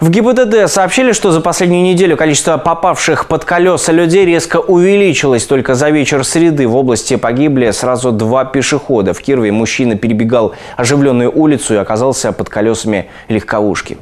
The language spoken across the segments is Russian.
В ГИБДД сообщили, что за последнюю неделю количество попавших под колеса людей резко увеличилось. Только за вечер среды в области погибли сразу два пешехода. В Кирове мужчина перебегал оживленную улицу и оказался под колесами легковушки.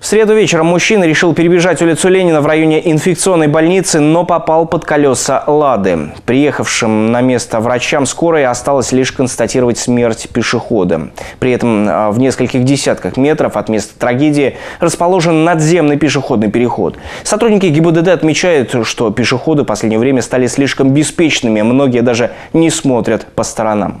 В среду вечером мужчина решил перебежать улицу Ленина в районе инфекционной больницы, но попал под колеса «Лады». Приехавшим на место врачам скорой осталось лишь констатировать смерть пешехода. При этом а, в нескольких десятках метров от места трагедии расположен надземный пешеходный переход. Сотрудники ГИБДД отмечают, что пешеходы в последнее время стали слишком беспечными. Многие даже не смотрят по сторонам.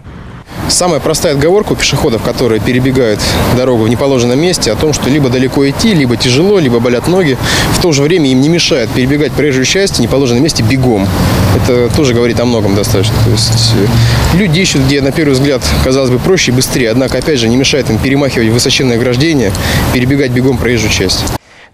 Самая простая отговорка у пешеходов, которые перебегают дорогу в неположенном месте, о том, что либо далеко идти, либо тяжело, либо болят ноги. В то же время им не мешает перебегать проезжую часть в неположенном месте бегом. Это тоже говорит о многом достаточно. То есть э, люди ищут, где, на первый взгляд, казалось бы, проще и быстрее, однако, опять же, не мешает им перемахивать высоченное ограждение, перебегать бегом проезжую часть.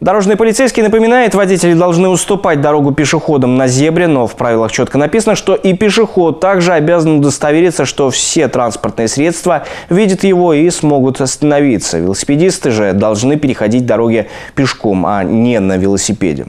Дорожный полицейский напоминает, водители должны уступать дорогу пешеходам на зебре, но в правилах четко написано, что и пешеход также обязан удостовериться, что все транспортные средства видят его и смогут остановиться. Велосипедисты же должны переходить дороги пешком, а не на велосипеде.